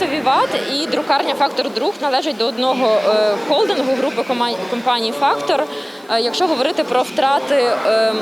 Видавництво Віват і друкарня Фактор Друк належать до одного е, холдингу групи компаній Фактор. Е, Якщо говорити про втрати е,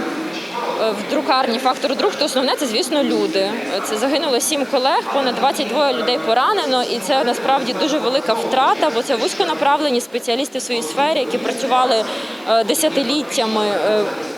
в друкарні Фактор Друк, то основне це, звісно, люди. Це загинуло сім колег, понад 22 людей поранено, і це насправді дуже велика втрата, бо це вузьконаправлені спеціалісти в своїй сфері, які працювали десятиліттями.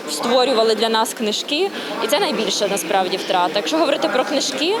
Створювали для нас книжки, і це найбільша насправді втрата. Якщо говорити про книжки,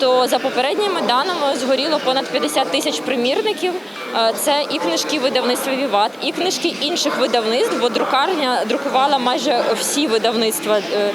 то за попередніми даними згоріло понад 50 тисяч примірників. Е, Це і книжки видавництва Віват, і книжки інших видавництв, бо друкарня друкувала майже всі видавництва е,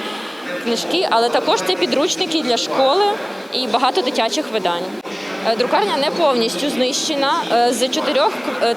книжки, але також це підручники для школи і багато дитячих видань. Е, Друкарня не повністю знищена. Е, З 4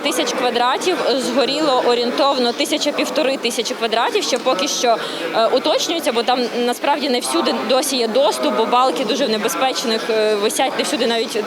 тисяч квадратів згоріло орієнтовно тисяча півтори тисячі квадратів, що поки що е, уточнюється, бо там насправді не всюди досі є доступ, бо балки дуже в небезпечних е, висять, не всюди навіть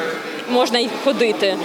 можна й ходити.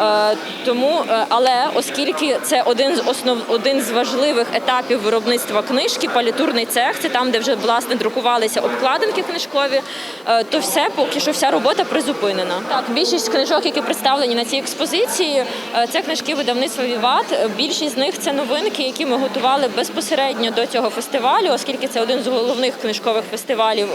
Е, Тому, е, але оскільки це один з основ один з важливих етапів виробництва книжки, палітурний цех, це там, де вже власне друкувалися обкладинки книжкові, е, то все поки що вся робота призупинена. Так, більшість книжок, які представлені на цій експозиції, це книжки видавництва Віват. Більшість з них це новинки, які ми готували безпосередньо до цього фестивалю, оскільки це один з головних книжкових фестивалів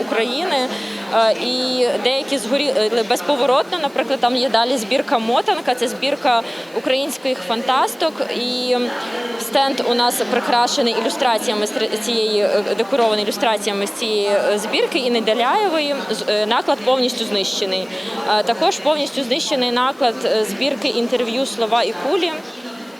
України. І деякі згоріли безповоротно. Наприклад, там є далі збірка Мотанка, це збірка українських фантасток. І стенд у нас прикрашений ілюстраціями з цієї е, декорований ілюстраціями з цієї е, збірки і Недаляєвої. Е, Наклад повністю знищений. Також повністю знищений наклад збірки інтерв'ю Слова і кулі.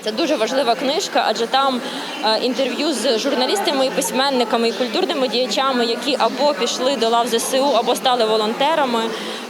Це дуже важлива книжка, адже там е, інтерв'ю з журналістами і письменниками і культурними діячами, які або пішли до лав ЗСУ, або стали волонтерами.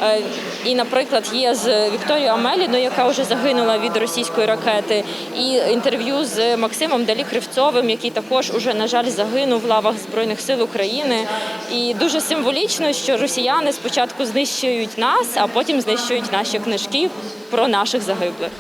Е, І, наприклад, є з Вікторією Амеліною, яка вже загинула від російської ракети, і інтерв'ю з Максимом Далі Кривцовим, який також уже, на жаль, загинув в лавах Збройних сил України. І дуже символічно, що росіяни спочатку знищують нас, а потім знищують наші книжки про наших загиблих.